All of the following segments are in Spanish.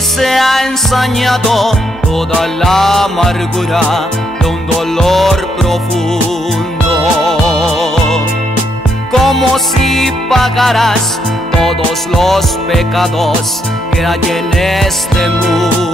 se ha ensañado toda la amargura de un dolor profundo. Como si pagaras todos los pecados que hay en este mundo.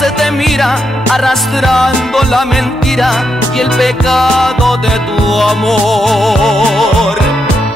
Se te mira arrastrando la mentira y el pecado de tu amor.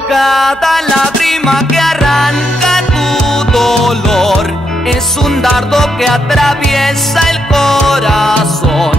Cada lágrima que arranca tu dolor es un dardo que atraviesa el corazón.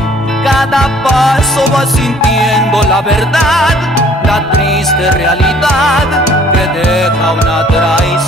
Cada paso vas sintiendo la verdad, la triste realidad que deja una traición.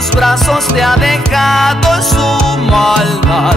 Tus brazos te ha dejado su maldad,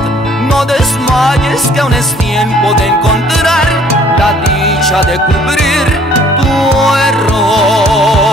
no desmayes que aún es tiempo de encontrar la dicha de cubrir tu error.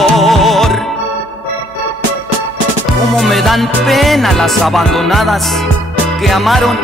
Como me dan pena las abandonadas que amaron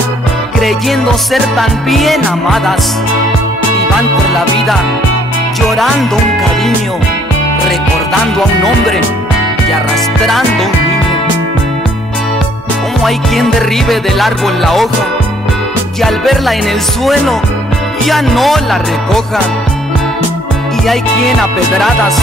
creyendo ser tan bien amadas y van por la vida llorando un cariño, Hay quien derribe del árbol la hoja y al verla en el suelo ya no la recoja. Y hay quien a pedradas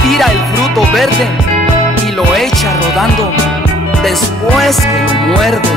tira el fruto verde y lo echa rodando después que lo muerde.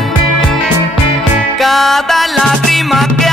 Cada lágrima que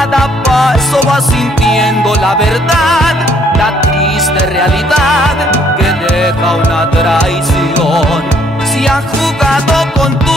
Cada paso vas sintiendo la verdad, la triste realidad que deja una traición. Si han jugado con tu